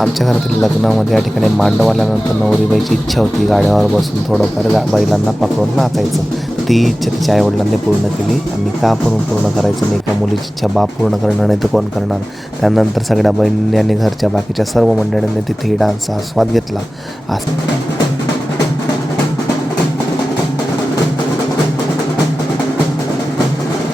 आमच्या घरातील लग्नामध्ये या ठिकाणी मांडव आल्यानंतर नवरीबाईची इच्छा होती. गाड्यावर बसून थोडंफार गा बैलांना पकडून नाचायचं. ती इच्छा तिच्या आईवडिलांनी पूर्ण केली. आणि का पूर्ण पूर्ण करायचं? नाही एका मुलीची इच्छा बाप पूर्ण करणार नाही तर कोण करणार? त्यानंतर सगळ्या बहिणी आणि घरच्या बाकीच्या सर्व मंडळींनी तिथेही डान्सचा आस्वाद घेतला. आस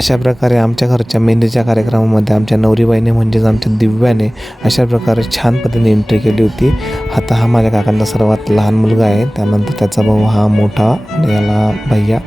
अशा प्रकारे आमच्या घरच्या मेहंदीच्या कार्यक्रमामध्ये आमच्या नवरीबाईने म्हणजेच आमच्या दिव्याने अशा प्रकारे छान पद्धतीने एंट्री केली होती. आता हा माझ्या काकांचा सर्वात लहान मुलगा आहे. त्यानंतर त्याचा भाऊ हा मोठा याला भैया.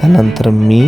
त्यानंतर मी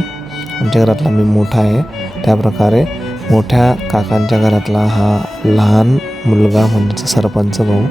आमच्या घरातला मी मोठा आहे. त्याप्रकारे मोठ्या काकांच्या घरातला हा लहान मुलगा म्हणजे सरपंच भाऊ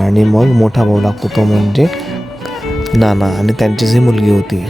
आणि मग मोठा भाऊ लागतो तो म्हणजे नाना आणि त्यांची जी मुलगी होती.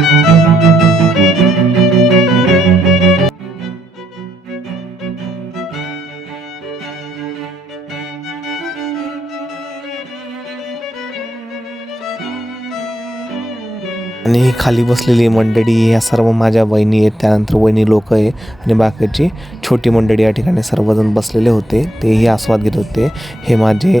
खाली बसलेली मंडळी. या सर्व माझ्या वहिनी आहेत. त्यानंतर वहिनी लोक आहे आणि बाकीची छोटी मंडळी या ठिकाणी सर्वजण बसलेले होते. तेही आस्वाद घेत होते. हे माझे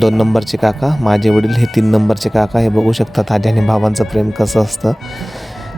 दोन नंबरचे काका माझे वडील हे तीन नंबरचे काका. हे बघू शकतात आजी आणि भावांचं प्रेम कसं असतं.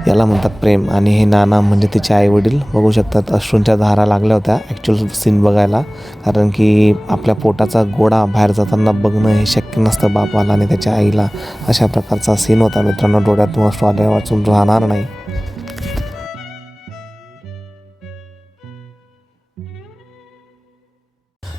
याला म्हणतात प्रेम. आणि हे नाना म्हणजे तिचे आई वडील बघू शकतात अश्रूंच्या धारा लागल्या होत्या ॲक्च्युअल सीन बघायला. कारण की आपल्या पोटाचा गोडा बाहेर जाताना बघणं हे शक्य नसतं बापाला आणि त्याच्या आईला. अशा प्रकारचा सीन होता मित्रांनो. डोळ्यातून अश्रू आल्या वाचून राहणार नाही.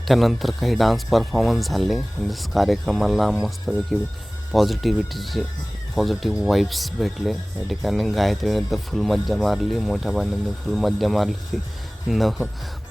त्यानंतर काही डान्स परफॉर्मन्स झाले. म्हणजेच कार्यक्रमाला मस्तपैकी पॉझिटिव्हिटीचे पॉझिटिव्ह वाईब्स भेटले. या ठिकाणी गायत्रीने तर फुल मज्जा मारली मोठ्या बहिणीने फुल मज्जा मारली. ती न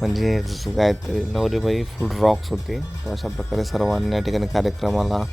म्हणजे गायत्री नवरीबाई फुल रॉक्स होते. तर अशा प्रकारे सर्वांनी या ठिकाणी कार्यक्रमाला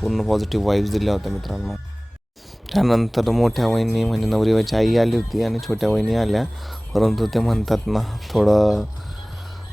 पूर्ण पॉझिटिव्ह वाईब्स दिल्या होत्या मित्रांनो. त्यानंतर मोठ्या वहिनी म्हणजे नवरीबाईची आई आली होती आणि छोट्या वहिनी आल्या. परंतु ते म्हणतात ना थोडं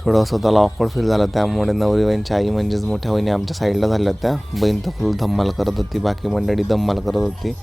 थोडं स्वतःला ऑकवर्ड फील झालं. त्यामुळे नवरीबाईंची आई म्हणजेच मोठ्या वहिनी आमच्या साईडला झाल्या होत्या. बहीण तर फुल धम्माल करत होती. बाकी मंडळी धम्माल करत होती.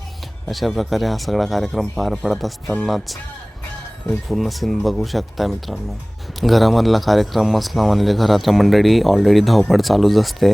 अशा प्रकारे हा सगळा कार्यक्रम पार पडत असतानाच तुम्ही पूर्ण सीन बघू शकता मित्रांनो. घरामधला कार्यक्रम असला म्हणजे घरातल्या मंडळी ऑलरेडी धावपळ चालूच असते.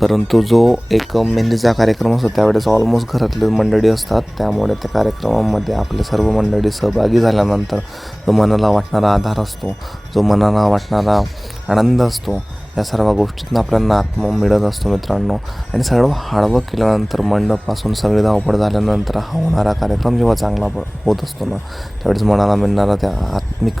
परंतु जो एक मेहंदीचा कार्यक्रम असतो त्यावेळेस ऑलमोस्ट घरातले मंडळी असतात. त्यामुळे त्या कार्यक्रमामध्ये आपले सर्व मंडळी सहभागी झाल्यानंतर जो मनाला वाटणारा आधार असतो जो मनाला वाटणारा आनंद असतो या सर्व गोष्टीतून आपल्याला आत्म मिळत असतो मित्रांनो. आणि सगळं हळवं केल्यानंतर मंडपपासून सगळी धावपळ झाल्यानंतर हा होणारा कार्यक्रम जेव्हा चांगला प- होत असतो ना त्यावेळेस मनाला मिळणारा त्या आत्मिक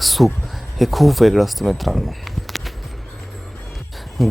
सुख हे खूप वेगळं असतं मित्रांनो.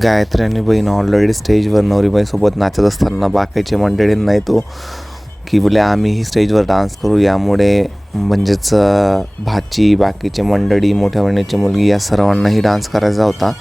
गायत्री आणि बहीण ऑलरेडी स्टेजवर नवरीबाईसोबत नाचत असताना बाकीचे मंडळींनाही तो. की बोले आम्हीही स्टेजवर डान्स करू. यामुळे म्हणजेच भाची बाकीचे मंडळी मोठ्या बहिणीची मुलगी या सर्वांनाही डान्स करायचा होता.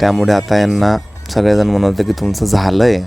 त्यामुळे आता यांना सगळेजण म्हणत होते की तुमचं झालं आहे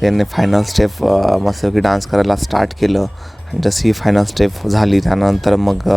त्यांनी फायनल स्टेप मस्तपैकी डान्स करायला स्टार्ट केलं. आणि जशी ही फायनल स्टेप झाली त्यानंतर मग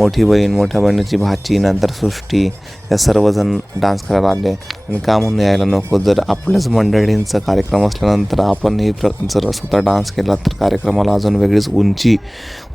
मोठी बहीण मोठ्या बहिणीची भाची नंतर सृष्टी या सर्वजण डान्स करायला आले. आणि का म्हणून यायला नको? जर आपल्याच मंडळींचा कार्यक्रम असल्यानंतर आपणही प्र जर स्वतः डान्स केला तर कार्यक्रमाला अजून वेगळीच उंची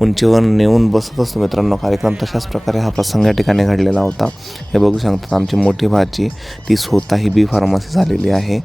उंचीवर नेऊन बसत असतो मित्रांनो. कार्यक्रम तशाच प्रकारे हा प्रसंग या ठिकाणी घडलेला होता. हे बघू शकतात आमची मोठी भाची ती स्वतःही बी फार्मसी झालेली आहे.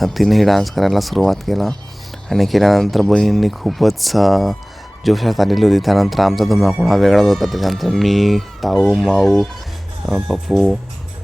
तर तिनेही डान्स करायला सुरुवात केला. आणि केल्यानंतर बहिणींनी खूपच जोशात आलेली होती. त्यानंतर आमचा धुमाकूळ हा वेगळाच होता. त्याच्यानंतर मी ताऊ माऊ पप्पू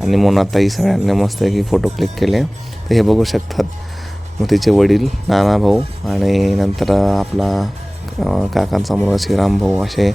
आणि मोनाताई सगळ्यांनी मस्तपैकी फोटो क्लिक केले. तर हे बघू शकतात मग तिचे वडील नाना भाऊ आणि नंतर आपला काकांचा मुलगा श्रीराम भाऊ असे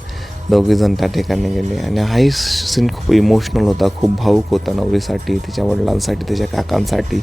दोघेजण त्या ठिकाणी गेले. आणि हाही सीन खूप इमोशनल होता खूप भाऊक होता नवरीसाठी तिच्या वडिलांसाठी तिच्या काकांसाठी.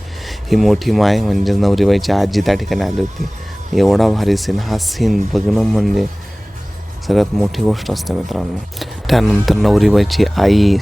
ही मोठी माय म्हणजे नवरीबाईची आजी त्या ठिकाणी आली होती. एवढा भारी सीन हा सीन बघणं म्हणजे सगळ्यात मोठी गोष्ट असते मित्रांनो. त्यानंतर नवरीबाईची आई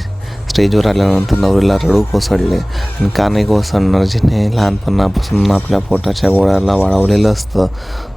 स्टेजवर आल्यानंतर नवरीला रडू कोसळले आणि का नाही कोसळणार जिने लहानपणापासून आपल्या पोटाच्या गोळ्याला वाढवलेलं असतं.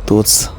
तोच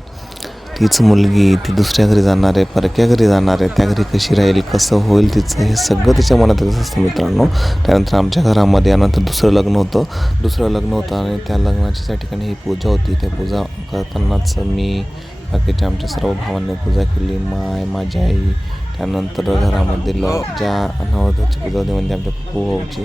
तीच मुलगी ती दुसऱ्या घरी जाणार आहे परक्या घरी जाणार आहे त्या घरी कशी राहील कसं होईल तिचं हे सगळं तिच्या मनात येत असतं मित्रांनो. त्यानंतर आमच्या घरामध्ये यानंतर दुसरं लग्न होतं. दुसरं लग्न होतं आणि त्या लग्नाच्या त्या ठिकाणी ही पूजा होती. त्या पूजा करतानाच मी बाकीच्या आमच्या सर्व भावांनी पूजा केली माय माझी आई त्यानंतर घरामधील ज्या नवरात्राची पूजा होती म्हणजे आमच्या पप्पू भाऊची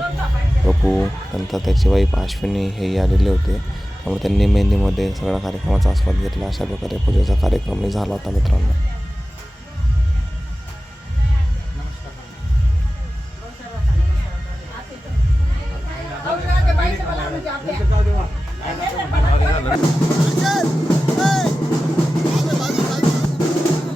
पप्पू नंतर त्याची वाईफ अश्विनी हे आलेले होते. त्यामुळे त्यांनी मेहंदीमध्ये सगळ्या कार्यक्रमाचा आस्वाद घेतला. अशा प्रकारे पूजेचा कार्यक्रमही झाला होता मित्रांनो.